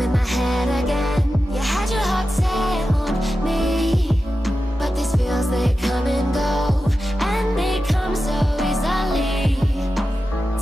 with my head again. You had your heart set on me, but these feels they come and go, and they come so easily.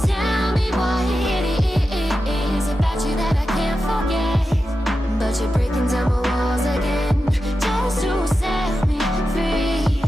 Tell me what it is about you that I can't forget, but you're breaking down my walls again just to set me free.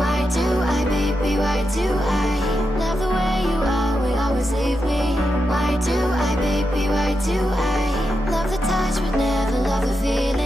Why do I, baby? Why do I love the way you are? We always leave me. Why do I, baby? Why do I love the never love the feeling?